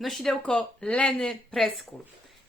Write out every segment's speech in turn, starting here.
Nosidełko Leny Preskul.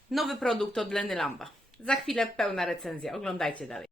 Nowy produkt od Leny Lamba. Za chwilę pełna recenzja. Oglądajcie dalej.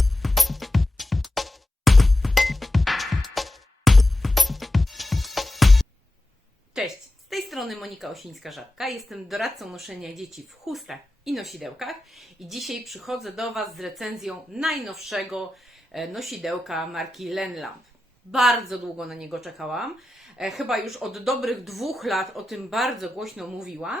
Cześć, z tej strony Monika Osińska-Żabka. Jestem doradcą noszenia dzieci w chustach i nosidełkach i dzisiaj przychodzę do Was z recenzją najnowszego e, nosidełka marki Lenlamp. Bardzo długo na niego czekałam. E, Chyba już od dobrych dwóch lat o tym bardzo głośno mówiłam.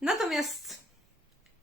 Natomiast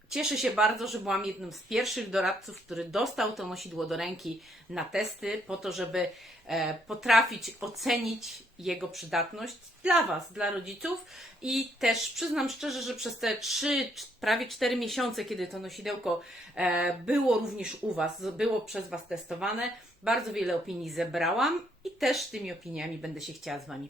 Cieszę się bardzo, że byłam jednym z pierwszych doradców, który dostał to nosidło do ręki na testy, po to, żeby e, potrafić ocenić jego przydatność dla Was, dla rodziców. I też przyznam szczerze, że przez te 3, prawie 4 miesiące, kiedy to nosidełko e, było również u Was, było przez Was testowane, bardzo wiele opinii zebrałam i też tymi opiniami będę się chciała z Wami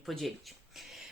podzielić.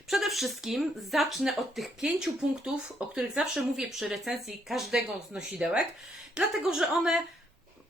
Przede wszystkim zacznę od tych pięciu punktów, o których zawsze mówię przy recenzji każdego z nosidełek, dlatego że one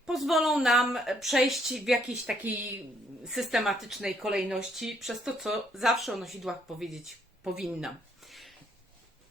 pozwolą nam przejść w jakiejś takiej systematycznej kolejności przez to, co zawsze o nosidłach powiedzieć powinnam.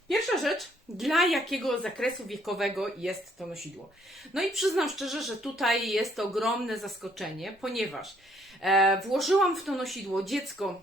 Pierwsza rzecz, dla jakiego zakresu wiekowego jest to nosidło? No i przyznam szczerze, że tutaj jest ogromne zaskoczenie, ponieważ e, włożyłam w to nosidło dziecko,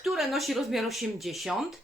które nosi rozmiar 80.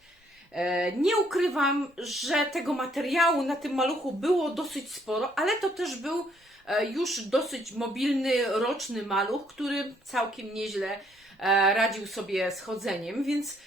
E, nie ukrywam, że tego materiału na tym maluchu było dosyć sporo, ale to też był e, już dosyć mobilny, roczny maluch, który całkiem nieźle e, radził sobie z chodzeniem, więc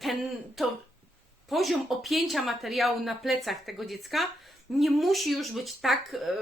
ten, to poziom opięcia materiału na plecach tego dziecka nie musi już być tak e,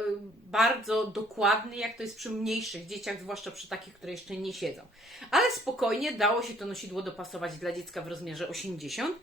bardzo dokładny, jak to jest przy mniejszych dzieciach, zwłaszcza przy takich, które jeszcze nie siedzą. Ale spokojnie dało się to nosidło dopasować dla dziecka w rozmiarze 80.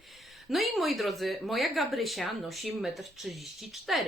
No i moi drodzy, moja Gabrysia nosi 1,34 m.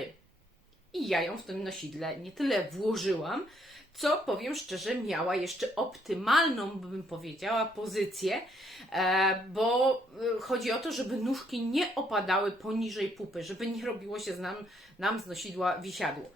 I ja ją w tym nosidle nie tyle włożyłam, co powiem szczerze, miała jeszcze optymalną, bym powiedziała, pozycję, e, bo e, chodzi o to, żeby nóżki nie opadały poniżej pupy, żeby nie robiło się z nam, nam z nosidła wisiadło.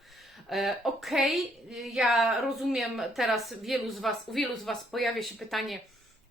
E, Okej, ja rozumiem teraz wielu z Was, u wielu z Was pojawia się pytanie,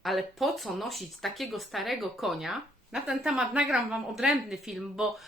ale po co nosić takiego starego konia? Na ten temat nagram Wam odrębny film, bo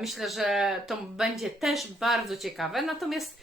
myślę, że to będzie też bardzo ciekawe. Natomiast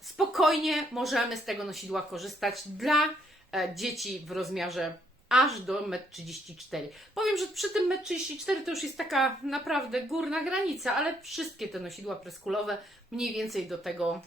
spokojnie możemy z tego nosidła korzystać dla e, dzieci w rozmiarze aż do 1,34 m. Powiem, że przy tym 1,34 m to już jest taka naprawdę górna granica, ale wszystkie te nosidła preskulowe mniej więcej do tego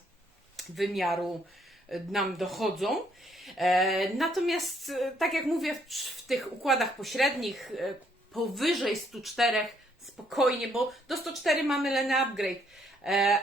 wymiaru e, nam dochodzą. E, natomiast, tak jak mówię, w, tych układach pośrednich, powyżej 104 spokojnie, bo do 104 mamy Leny Upgrade,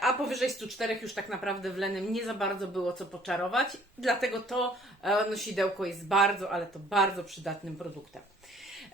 a powyżej 104 już tak naprawdę w Lenym nie za bardzo było co poczarować, dlatego to e, nosidełko jest bardzo, ale to bardzo przydatnym produktem.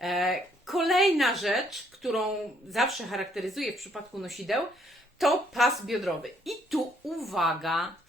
E, Kolejna rzecz, którą zawsze charakteryzuję w przypadku nosideł, to pas biodrowy. I tu uwaga, e,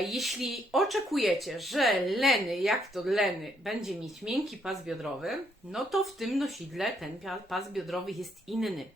jeśli oczekujecie, że leny, jak to leny, będzie mieć miękki pas biodrowy, no to w tym nosidle ten pas biodrowy jest inny.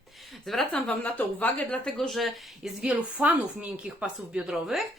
Zwracam Wam na to uwagę, dlatego że jest wielu fanów miękkich pasów biodrowych.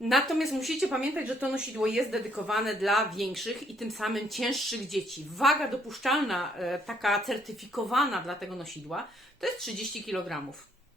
Natomiast musicie pamiętać, że to nosidło jest dedykowane dla większych i tym samym cięższych dzieci. Waga dopuszczalna, e, taka certyfikowana dla tego nosidła, to jest 30 kg.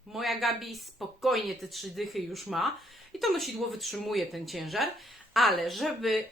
Moja Gabi spokojnie te trzy dychy już ma i to nosidło wytrzymuje ten ciężar, ale żeby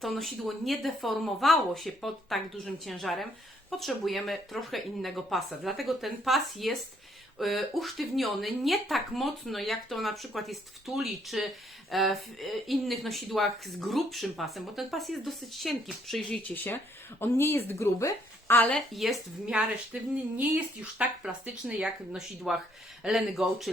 to nosidło nie deformowało się pod tak dużym ciężarem, potrzebujemy trochę innego pasa. Dlatego ten pas jest y, usztywniony nie tak mocno, jak to na przykład jest w tuli czy e, w e, innych nosidłach z grubszym pasem, bo ten pas jest dosyć cienki, przyjrzyjcie się. On nie jest gruby, ale jest w miarę sztywny, nie jest już tak plastyczny jak w nosidłach Leny Go czy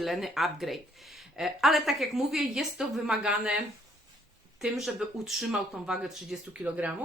Leny Upgrade. E, Ale tak jak mówię, jest to wymagane tym, żeby utrzymał tą wagę 30 kg,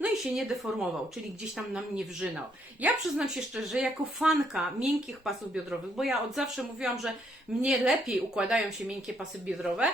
no i się nie deformował, czyli gdzieś tam nam nie wrzynał. Ja przyznam się szczerze, jako fanka miękkich pasów biodrowych, bo ja od zawsze mówiłam, że mnie lepiej układają się miękkie pasy biodrowe,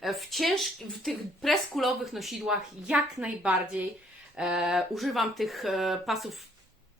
e, w, ciężk- w tych preskulowych nosidłach jak najbardziej e, używam tych e, pasów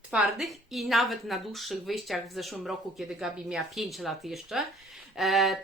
twardych i nawet na dłuższych wyjściach w zeszłym roku, kiedy Gabi miała 5 lat jeszcze,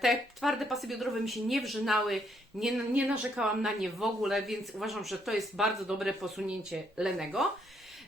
te twarde pasy biodrowe mi się nie wrzynały, nie, nie narzekałam na nie w ogóle, więc uważam, że to jest bardzo dobre posunięcie Lenego.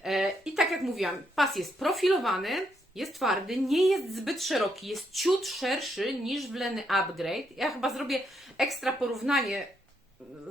E, I tak jak mówiłam, pas jest profilowany, jest twardy, nie jest zbyt szeroki, jest ciut szerszy niż w Leny Upgrade. Ja chyba zrobię ekstra porównanie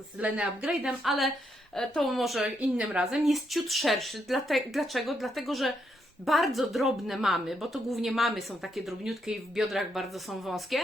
z Leny Upgrade'em, ale e, to może innym razem. Jest ciut szerszy. Dlate, dlaczego? Dlatego, że bardzo drobne mamy, bo to głównie mamy są takie drobniutkie i w biodrach bardzo są wąskie.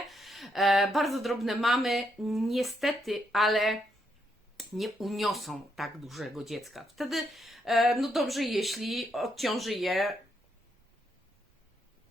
E, bardzo drobne mamy, niestety, ale nie uniosą tak dużego dziecka. Wtedy, e, no dobrze, jeśli odciąży je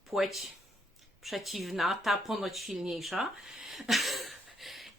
płeć przeciwna, ta ponoć silniejsza.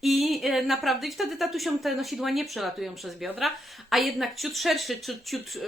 I e, naprawdę, i wtedy tatusiom te nosidła nie przelatują przez biodra, a jednak ciut szerszy, czy ciut e,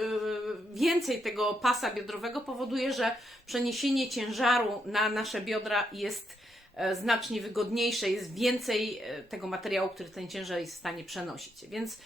więcej tego pasa biodrowego powoduje, że przeniesienie ciężaru na nasze biodra jest e, znacznie wygodniejsze, jest więcej tego materiału, który ten ciężar jest w stanie przenosić. Więc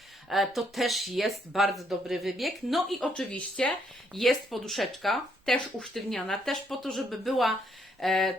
to też jest bardzo dobry wybieg. No i oczywiście jest poduszeczka, też usztywniana, też po to, żeby była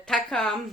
taka, mm,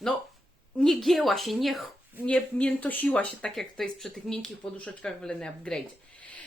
no, nie gięła się, nie, nie miętosiła się tak, jak to jest przy tych miękkich poduszeczkach w Leny Upgrade.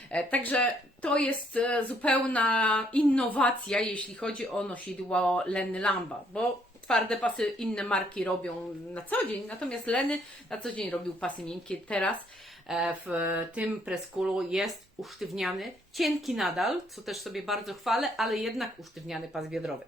E, Także to jest e, zupełna innowacja, jeśli chodzi o nosidło Leny Lamba, bo twarde pasy inne marki robią na co dzień, natomiast Leny na co dzień robił pasy miękkie. Teraz e, w tym preskulu jest usztywniany, cienki nadal, co też sobie bardzo chwalę, ale jednak usztywniany pas biodrowy.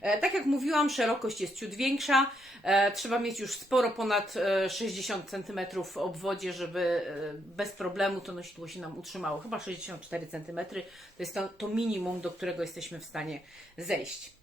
E, Tak jak mówiłam, szerokość jest ciut większa, e, trzeba mieć już sporo ponad e, 60 cm w obwodzie, żeby bez problemu to nosidło się nam utrzymało. Chyba 64 cm to jest to, to minimum, do którego jesteśmy w stanie zejść.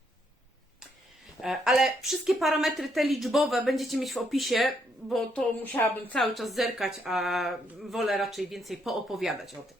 E, Ale wszystkie parametry te liczbowe będziecie mieć w opisie, bo to musiałabym cały czas zerkać, a wolę raczej więcej poopowiadać o tym.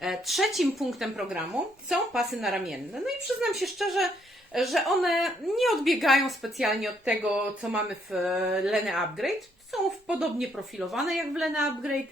E, Trzecim punktem programu są pasy naramienne. No i przyznam się szczerze, że one nie odbiegają specjalnie od tego, co mamy w e, Leny Upgrade. Są podobnie profilowane jak w Leny Upgrade.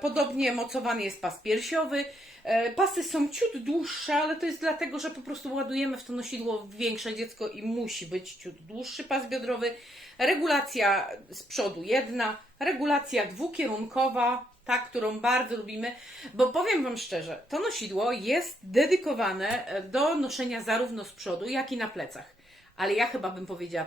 Podobnie mocowany jest pas piersiowy. E, Pasy są ciut dłuższe, ale to jest dlatego, że po prostu ładujemy w to nosidło większe dziecko i musi być ciut dłuższy pas biodrowy. Regulacja z przodu jedna, regulacja dwukierunkowa, ta, którą bardzo lubimy, bo powiem Wam szczerze, to nosidło jest dedykowane e, do noszenia zarówno z przodu, jak i na plecach. Ale ja chyba bym powiedziała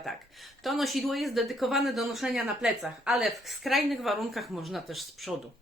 tak. To nosidło jest dedykowane do noszenia na plecach, ale w skrajnych warunkach można też z przodu.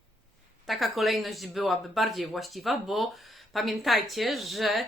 Taka kolejność byłaby bardziej właściwa, bo pamiętajcie, że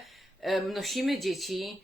nosimy dzieci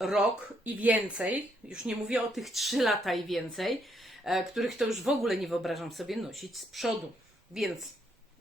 rok i więcej, już nie mówię o tych 3 lata i więcej, e, których to już w ogóle nie wyobrażam sobie nosić z przodu. Więc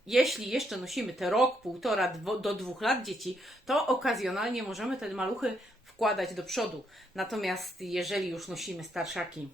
jeśli jeszcze nosimy te rok, półtora do dwóch lat dzieci, to okazjonalnie możemy te maluchy wkładać do przodu. Natomiast jeżeli już nosimy starszaki,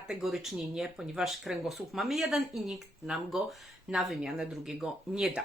kategorycznie nie, ponieważ kręgosłup mamy jeden i nikt nam go na wymianę drugiego nie da.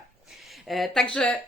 E, także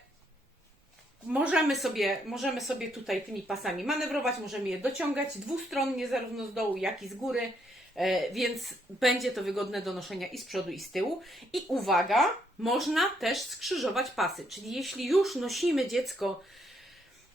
możemy sobie, możemy sobie tutaj tymi pasami manewrować, możemy je dociągać dwustronnie, zarówno z dołu, jak i z góry, e, więc będzie to wygodne do noszenia i z przodu, i z tyłu. I uwaga, można też skrzyżować pasy, czyli jeśli już nosimy dziecko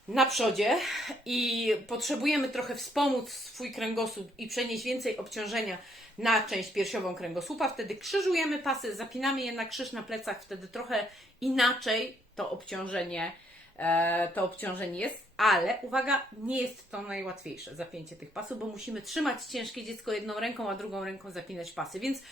na przodzie i potrzebujemy trochę wspomóc swój kręgosłup i przenieść więcej obciążenia na część piersiową kręgosłupa, wtedy krzyżujemy pasy, zapinamy je na krzyż na plecach, wtedy trochę inaczej to obciążenie, e, to obciążenie jest, ale uwaga, nie jest to najłatwiejsze zapięcie tych pasów, bo musimy trzymać ciężkie dziecko jedną ręką, a drugą ręką zapinać pasy, więc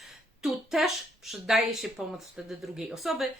tu też przydaje się pomoc wtedy drugiej osoby.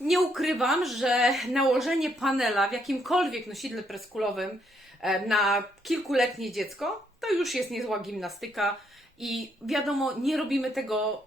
Nie ukrywam, że nałożenie panela w jakimkolwiek nosidle preskulowym e, na kilkuletnie dziecko to już jest niezła gimnastyka i wiadomo, nie robimy tego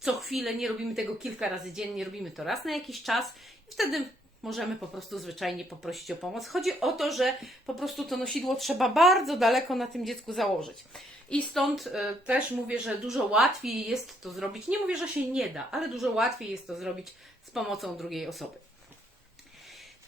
co chwilę, nie robimy tego kilka razy dziennie, robimy to raz na jakiś czas i wtedy możemy po prostu zwyczajnie poprosić o pomoc. Chodzi o to, że po prostu to nosidło trzeba bardzo daleko na tym dziecku założyć. I stąd e, też mówię, że dużo łatwiej jest to zrobić. Nie mówię, że się nie da, ale dużo łatwiej jest to zrobić z pomocą drugiej osoby.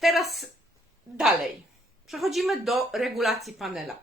Teraz dalej. Przechodzimy do regulacji panela.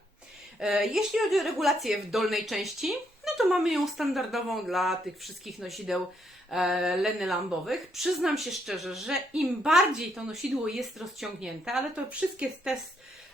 E, Jeśli chodzi o regulację w dolnej części, to mamy ją standardową dla tych wszystkich nosideł e, leny lambowych. Przyznam się szczerze, że im bardziej to nosidło jest rozciągnięte, ale to wszystkie te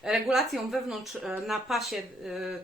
regulacją wewnątrz e, na pasie, e,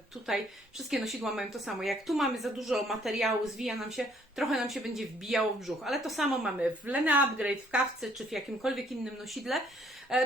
tutaj wszystkie nosidła mają to samo. Jak tu mamy za dużo materiału, zwija nam się, trochę nam się będzie wbijało w brzuch, ale to samo mamy w Lene Upgrade, w kawce czy w jakimkolwiek innym nosidle,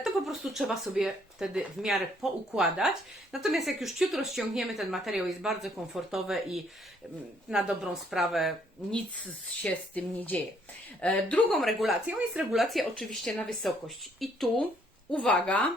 to po prostu trzeba sobie wtedy w miarę poukładać. Natomiast jak już ciut rozciągniemy, ten materiał jest bardzo komfortowy i mm, na dobrą sprawę nic się z tym nie dzieje. E, Drugą regulacją jest regulacja oczywiście na wysokość. I tu, uwaga,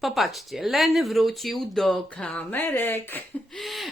Popatrzcie, Len wrócił do kamerek.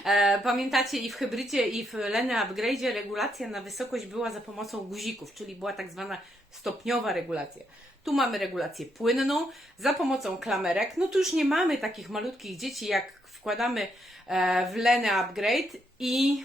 E, pamiętacie i w hybrydzie, i w Leny Upgrade regulacja na wysokość była za pomocą guzików, czyli była tak zwana stopniowa regulacja. Tu mamy regulację płynną za pomocą klamerek. No tu już nie mamy takich malutkich dzieci, jak wkładamy e, w Leny Upgrade i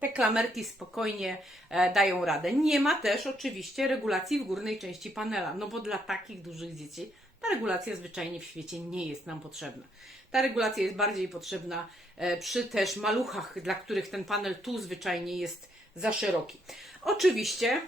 te klamerki spokojnie e, dają radę. Nie ma też oczywiście regulacji w górnej części panela, no bo dla takich dużych dzieci ta regulacja zwyczajnie w świecie nie jest nam potrzebna. Ta regulacja jest bardziej potrzebna e, przy też maluchach, dla których ten panel tu zwyczajnie jest za szeroki. Oczywiście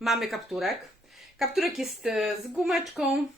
mamy kapturek. Kapturek jest e, z gumeczką,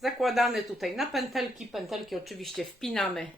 zakładany tutaj na pętelki. Pętelki oczywiście wpinamy,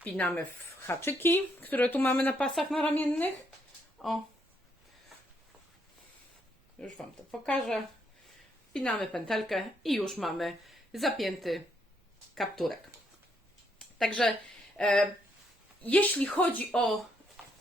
wpinamy w haczyki, które tu mamy na pasach naramiennych. O, już Wam to pokażę. Wpinamy pętelkę i już mamy zapięty kapturek. Także e, jeśli chodzi o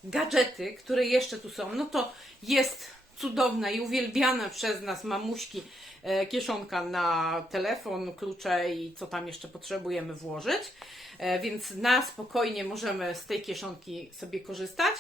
gadżety, które jeszcze tu są, no to jest cudowna i uwielbiana przez nas mamuśki e, kieszonka na telefon, klucze i co tam jeszcze potrzebujemy włożyć. E, więc na spokojnie możemy z tej kieszonki sobie korzystać.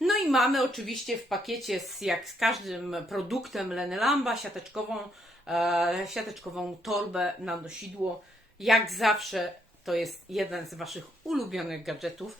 No i mamy oczywiście w pakiecie, z, jak z każdym produktem Leny Lamba, siateczkową, e, siateczkową torbę na nosidło. Jak zawsze to jest jeden z Waszych ulubionych gadżetów.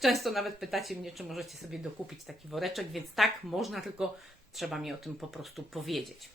Często nawet pytacie mnie, czy możecie sobie dokupić taki woreczek, więc tak, można, tylko trzeba mi o tym po prostu powiedzieć.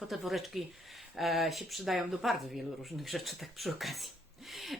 Bo te woreczki e, się przydają do bardzo wielu różnych rzeczy, tak przy okazji.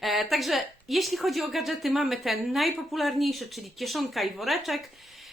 E, także jeśli chodzi o gadżety, mamy ten najpopularniejszy, czyli kieszonka i woreczek.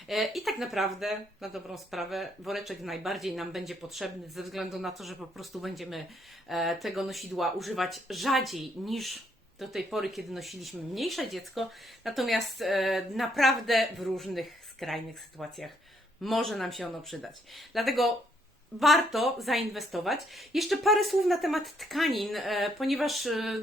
E, I tak naprawdę, na dobrą sprawę, woreczek najbardziej nam będzie potrzebny ze względu na to, że po prostu będziemy e, tego nosidła używać rzadziej niż do tej pory, kiedy nosiliśmy mniejsze dziecko. Natomiast e, naprawdę w różnych skrajnych sytuacjach może nam się ono przydać. Dlatego warto zainwestować. Jeszcze parę słów na temat tkanin, e, ponieważ e,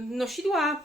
nosidła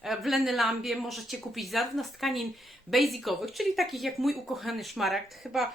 e, w Leny Lambie możecie kupić zarówno z tkanin basicowych, czyli takich jak mój ukochany szmaragd. Chyba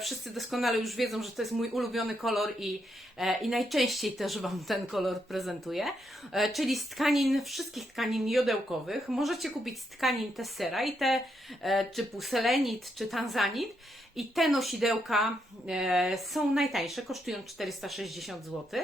wszyscy doskonale już wiedzą, że to jest mój ulubiony kolor i, e, i najczęściej też Wam ten kolor prezentuję. E, czyli z tkanin, wszystkich tkanin jodełkowych. Możecie kupić z tkanin tessera i te e, typu selenit czy tanzanit. I te nosidełka e, są najtańsze, kosztują 460 zł.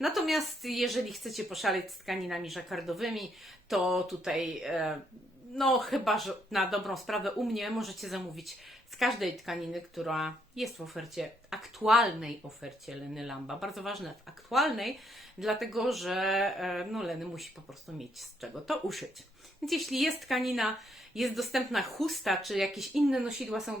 Natomiast jeżeli chcecie poszaleć z tkaninami żakardowymi, to tutaj, e, no chyba, że na dobrą sprawę u mnie możecie zamówić z każdej tkaniny, która jest w ofercie, aktualnej ofercie Leny Lamba. Bardzo ważne, w aktualnej, dlatego że e, no, Leny musi po prostu mieć z czego to uszyć. Więc jeśli jest tkanina, jest dostępna chusta, czy jakieś inne nosidła są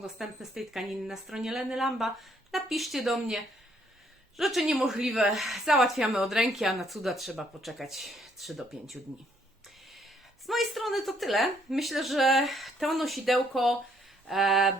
dostępne z tej tkaniny na stronie Leny Lamba, napiszcie do mnie. Rzeczy niemożliwe załatwiamy od ręki, a na cuda trzeba poczekać 3 do 5 dni. Z mojej strony to tyle. Myślę, że to nosidełko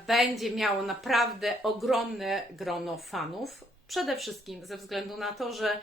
będzie miało naprawdę ogromne grono fanów. Przede wszystkim ze względu na to, że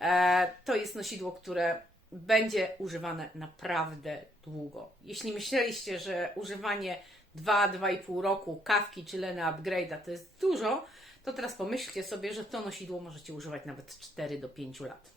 e, to jest nosidło, które będzie używane naprawdę długo. Jeśli myśleliście, że używanie 2-2,5 roku kawki czy Leny Upgrade'a to jest dużo, to teraz pomyślcie sobie, że to nosidło możecie używać nawet 4 do 5 lat.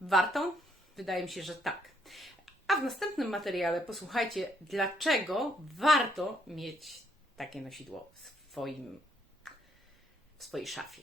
Warto? Wydaje mi się, że tak. A w następnym materiale posłuchajcie, dlaczego warto mieć takie nosidło w, swoim, w swojej szafie.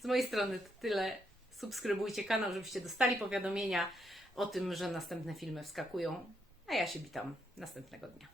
Z mojej strony to tyle. Subskrybujcie kanał, żebyście dostali powiadomienia o tym, że następne filmy wskakują. A ja się witam następnego dnia.